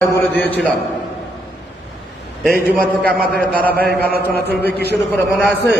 বলে দিয়েছিলাম। এই জুমা থেকে আমাদের ধারাবাহিক আলোচনা চলবে কিসের উপরে মনে আছে?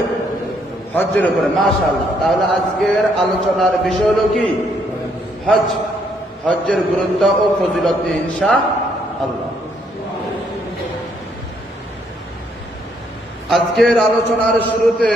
হজ্জের উপরে মাশাল তাহলে আজকের আলোচনার বিষয় হলো কি? হজ হজ্জের গুরুত্ব ও ফজিলত ইনশা আল্লাহ আজকের আলোচনার শুরুতে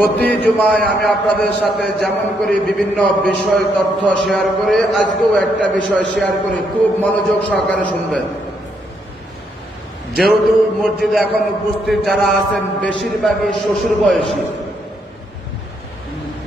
প্রতি জুমায় আমি আপনাদের সাথে যেমন করি বিভিন্ন বিষয়, তথ্য শেয়ার করে, আজকেও একটা বিষয় শেয়ার করে খুব মনোযোগ সহকারে শুনবেন। যেহেতু মসজিদে এখন উপস্থিত যারা আছেন, বেশিরভাগই শ্বশুর বয়সী।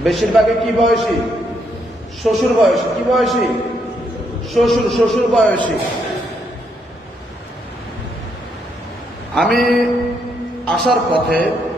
বেশিরভাগই কি বয়সী? শ্বশুর বয়সী। কি বয়সী? শ্বশুর শ্বশুর বয়সী। আমি আসার পথে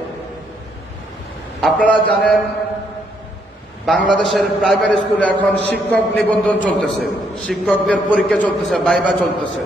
আপনারা জানেন, বাংলাদেশের প্রাইমারি স্কুলে এখন শিক্ষক নিবন্ধন চলতেছে। শিক্ষকদের পরীক্ষা চলতেছে, বাইবা চলতেছে।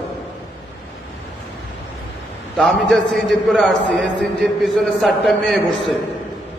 তা আমি যে সিনজিত করে আসছি, এই সিনজির পিছনে চারটা মেয়ে বসছে।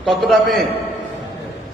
কতটা মেয়ে?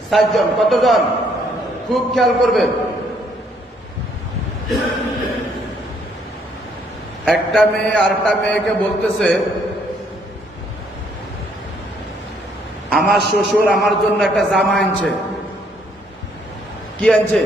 ষাটজন কতজন? খুব খেয়াল করবেন। একটা মেয়ে আরেকটা মেয়েকে বলতেছে আমার শ্বশুর আমার জন্য একটা জামা আনছে। কি আনছে?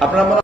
আপনার